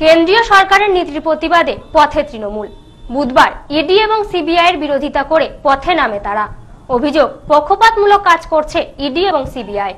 কেন্দ্রীয় সরকারের নীতির প্রতিবাদে পথে তৃণমূল। বুধবার ইডি এবং সিবিআই এর বিরোধিতা করে পথে নামে তারা। অভিযোগ, পক্ষপাতমূলক কাজ করছে ইডি এবং সিবিআই।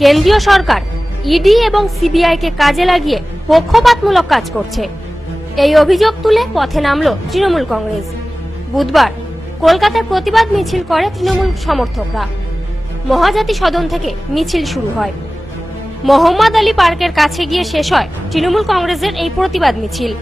কেন্দ্রীয় সরকার ইডি এবং সিবিআই কে কাজে লাগিয়ে পক্ষপাতমূলক কাজ করছে। এই অভিযোগ তুলে পথে নামল তৃণমূল কংগ্রেস। বুধবার কলকাতায় প্রতিবাদ মিছিল করে তৃণমূল সমর্থকরা। মহাজাতি সদন থেকে মিছিল শুরু হয়। মোহাম্মদ আলী পার্কের কাছে গিয়ে শেষ হয় তৃণমূল কংগ্রেসের এই প্রতিবাদ মিছিল।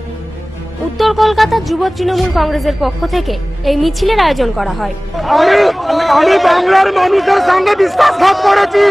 উত্তর কলকাতা যুব তৃণমূল কংগ্রেসের পক্ষ থেকে এই মিছিলের আয়োজন করা হয়। আমি আমি বাংলার মানুষের সঙ্গে বিশ্বাসঘাত করেছি।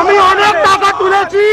আমি অনেক টাকা তুলেছি।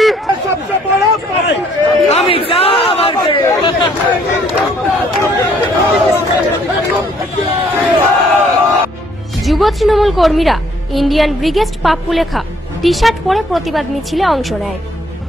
যুব তৃণমূল কর্মীরা ইন্ডিয়ান ব্রিগেড পাপ্পু লেখা টি শার্ট পরে প্রতিবাদ মিছিলে অংশ নেয়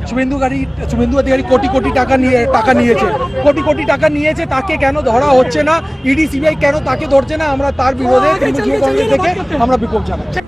শুভেন্দু গাড়ি শুভেন্দু অধিকারী কোটি কোটি টাকা নিয়ে টাকা নিয়েছে কোটি কোটি টাকা নিয়েছে তাকে কেন ধরা হচ্ছে না ইডি সিবিআই কেন তাকে ধরছে না আমরা তার বিরোধে তৃণমূল যুব কংগ্রেস থেকে আমরা বিক্ষোভ জানাচ্ছি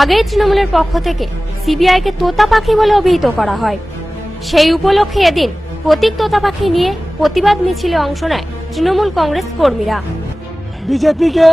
আগেই তৃণমূলের পক্ষ থেকে সিবিআই কে তোতা পাখি বলে অভিহিত করা হয় সেই উপলক্ষে এদিন প্রতীক তোতা পাখি নিয়ে প্রতিবাদ মিছিলে অংশ নেয় তৃণমূল কংগ্রেস কর্মীরা बीजेपी के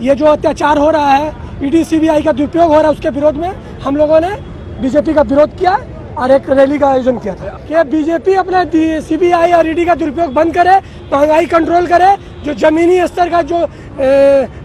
ये जो अत्याचार हो रहा है ईडी, सीबीआई का दुरुपयोग हो रहा है उसके विरोध में। हम लोगों ने बीजेपी का विरोध किया और एक रैली का आयोजन किया था। कि बीजेपी अपने सीबीआई और ईडी का दुरुपयोग बंद करे, महँगाई कंट्रोल करे, जो जमीनी स्तर का जो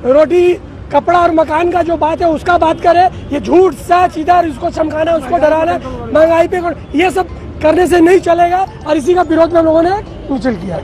रोटी, कपड़ा और मकान का जो बात है, उसका बात करे। ये झूठ, सच, इधर इसको चमकाना, उसको डराना, महँगाई पे ये सब करने से नहीं चलेगा और इसी का विरोध में हम लोगों ने कुछ किया।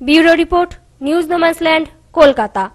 ब्यूरो रिपोर्ट, न्यूज़ नमस्लैंड कोलकाता।